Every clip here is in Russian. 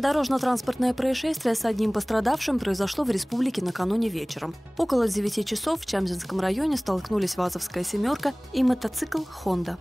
Дорожно-транспортное происшествие с одним пострадавшим произошло в республике накануне вечером. Около 9 часов в Чамзинском районе столкнулись ВАЗовская «семерка» и мотоцикл «Хонда».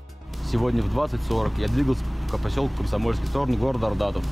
Сегодня в 20.40 я двигался по поселку Комсомольский, в сторону города Ордатов.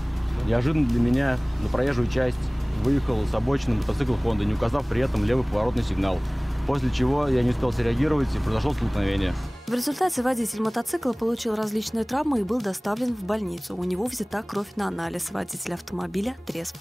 Неожиданно для меня на проезжую часть выехал с обочины мотоцикл «Хонда», не указав при этом левый поворотный сигнал. После чего я не успел среагировать и произошло столкновение. В результате водитель мотоцикла получил различные травмы и был доставлен в больницу. У него взята кровь на анализ. Водитель автомобиля трезв.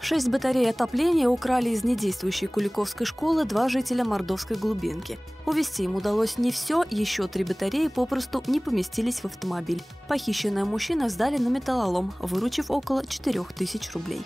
Шесть батарей отопления украли из недействующей Куликовской школы два жителя Мордовской глубинки. Увести им удалось не все, еще три батареи попросту не поместились в автомобиль. Похищенные мужчины сдали на металлолом, выручив около 4000 рублей.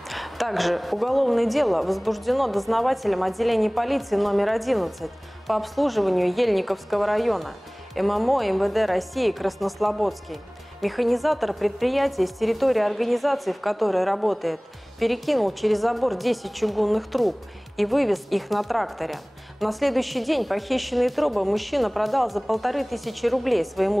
Также уголовное дело возбуждено дознавателем отделения полиции номер 11 по обслуживанию Ельниковского района ММО МВД России Краснослободский. Механизатор предприятия с территории организации, в которой работает, перекинул через забор 10 чугунных труб и вывез их на тракторе. На следующий день похищенные трубы мужчина продал за полторы тысячи рублей своему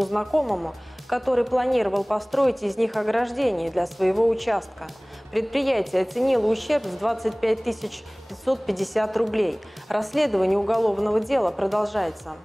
знакомому, который планировал построить из них ограждение для своего участка. Предприятие оценило ущерб в 25 550 рублей. Расследование уголовного дела продолжается.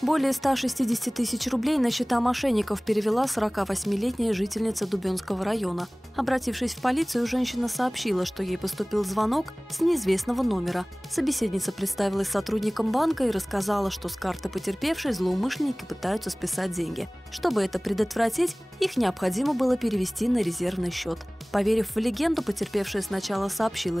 Более 160 тысяч рублей на счета мошенников перевела 48-летняя жительница Дубенского района. Обратившись в полицию, женщина сообщила, что ей поступил звонок с неизвестного номера. Собеседница представилась сотрудником банка и рассказала, что с карты потерпевшей злоумышленники пытаются списать деньги. Чтобы это предотвратить, их необходимо было перевести на резервный счет. Поверив в легенду, потерпевшая сначала сообщила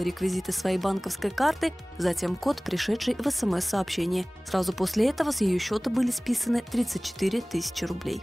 реквизиты своей банковской карты, затем код, пришедший в СМС-сообщение. Сразу после этого с ее счета были списаны 34 тысячи рублей.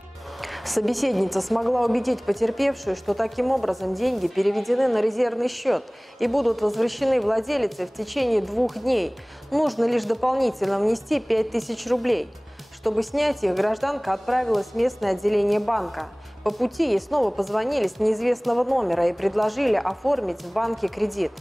Собеседница смогла убедить потерпевшую, что таким образом деньги переведены на резервный счет и будут возвращены владелице в течение двух дней. Нужно лишь дополнительно внести 5000 рублей. Чтобы снять их, гражданка отправилась в местное отделение банка. По пути ей снова позвонили с неизвестного номера и предложили оформить в банке кредит.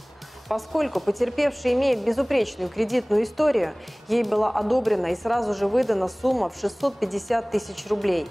Поскольку потерпевшая имеет безупречную кредитную историю, ей была одобрена и сразу же выдана сумма в 650 тысяч рублей.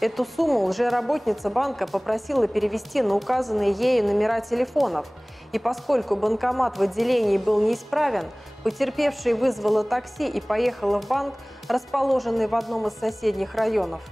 Эту сумму лжеработница банка попросила перевести на указанные ею номера телефонов. И поскольку банкомат в отделении был неисправен, потерпевшая вызвала такси и поехала в банк, расположенный в одном из соседних районов.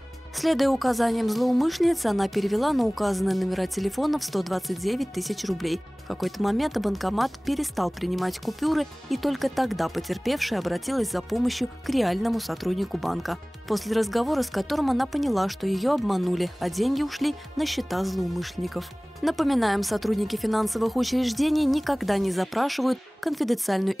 Следуя указаниям злоумышленницы, она перевела на указанные номера телефонов 129 тысяч рублей. В какой-то момент банкомат перестал принимать купюры, и только тогда потерпевшая обратилась за помощью к реальному сотруднику банка. После разговора, с которым она поняла, что ее обманули, а деньги ушли на счета злоумышленников. Напоминаем, сотрудники финансовых учреждений никогда не запрашивают конфиденциальную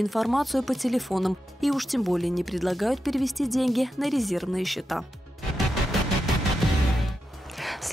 информацию по телефонам и уж тем более не предлагают перевести деньги на резервные счета.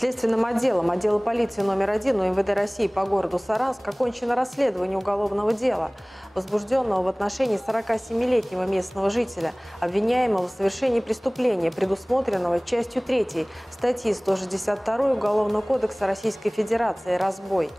Следственным отделом отдела полиции номер один УМВД России по городу Саранск окончено расследование уголовного дела, возбужденного в отношении 47-летнего местного жителя, обвиняемого в совершении преступления, предусмотренного частью 3 статьи 162 Уголовного кодекса Российской Федерации «Разбой».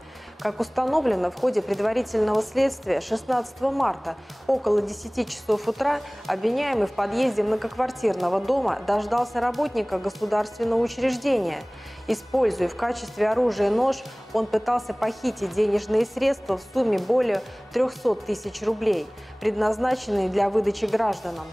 Как установлено в ходе предварительного следствия, 16 марта около 10 часов утра обвиняемый в подъезде многоквартирного дома дождался работника государственного учреждения. Используя в качестве оружия нож, он пытался похитить денежные средства в сумме более 300 тысяч рублей, предназначенные для выдачи гражданам.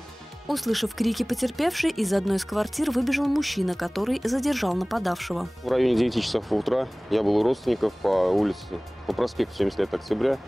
Услышав крики потерпевшей, из одной из квартир выбежал мужчина, который задержал нападавшего. В районе 9 часов утра я был у родственников по улице, по проспекту 70 лет октября.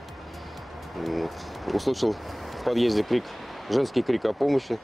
Вот. Услышал в подъезде крик, женский крик о помощи,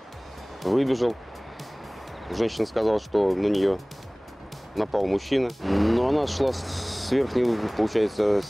выбежал. Женщина сказала, что на нее напал мужчина. Но она шла с верхней, получается,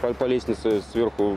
по, по лестнице сверху,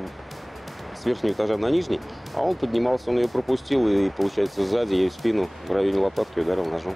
с верхнего этажа на нижний. А он поднимался, он ее пропустил и, получается, сзади ей в спину в районе лопатки ударил ножом.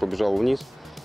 Побежал вниз.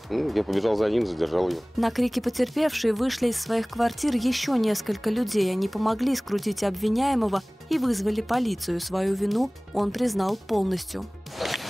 Ну, я побежал за ним, задержал ее. На крики потерпевшие вышли из своих квартир еще несколько людей. Они помогли скрутить обвиняемого и вызвали полицию. Свою вину он признал полностью.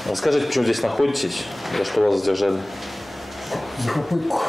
Расскажите, почему здесь находитесь? За что вас задержали? За попытку.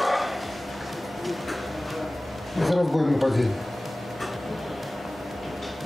За разбой нападения.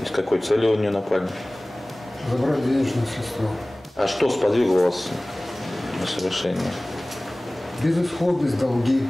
И с какой целью он нее напали? Забрать денежные средства. А что сподвигло вас на совершение? Безысходность, долги.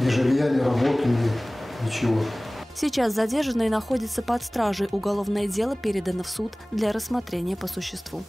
Ни жилья, ни работы, ни ничего. Сейчас задержанный находится под стражей. Уголовное дело передано в суд для рассмотрения по существу.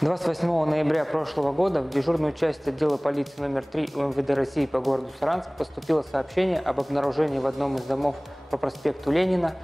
28 ноября прошлого года в дежурную часть отдела полиции номер 3 УМВД России по городу Саранск поступило сообщение об обнаружении в одном из домов по проспекту Ленина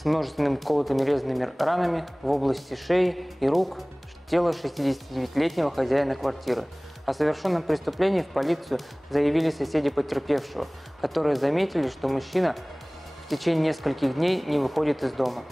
с множественными колотыми резными ранами в области шеи и рук тела 69-летнего хозяина квартиры. О совершенном преступлении в полицию заявили соседи потерпевшего, которые заметили, что мужчина в течение нескольких дней не выходит из дома.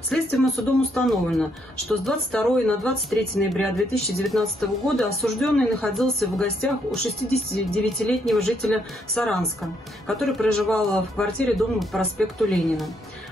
Следствием и судом установлено, что с 22 на 23 ноября 2019 года осужденный находился в гостях у 69-летнего жителя Саранска, который проживал в квартире дома по проспекту Ленина.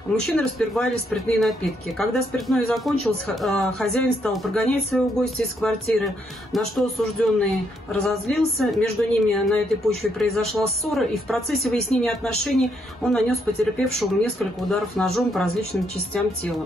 Мужчины распивали спиртные напитки. Когда спиртное закончилось, э, хозяин стал прогонять своего гостя из квартиры, на что осужденный разозлился. Между ними на этой почве произошла ссора, и в процессе выяснения отношений он нанес потерпевшему несколько ударов ножом по различным частям тела.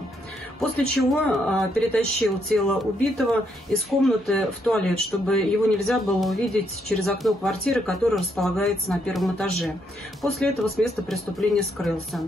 После чего э, перетащил тело убитого из комнаты в туалет, чтобы его нельзя было увидеть через окно квартиры, которая располагается на первом этаже. После этого с места преступления скрылся.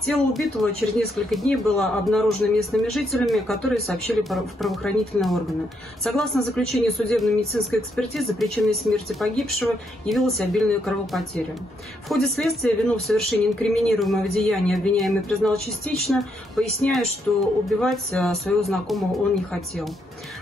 Тело убитого через несколько дней было обнаружено местными жителями, которые сообщили в правоохранительные органы. Согласно заключению судебной медицинской экспертизы, причиной смерти погибшего явилась обильная кровопотеря. В ходе следствия вину в совершении инкриминируемого деяния обвиняемый признал частично, поясняя, что убивать а, своего знакомого он не хотел.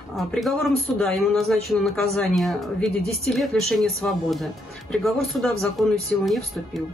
А, приговором суда ему назначено наказание в виде 10 лет лишения свободы. Приговор суда в законную силу не вступил.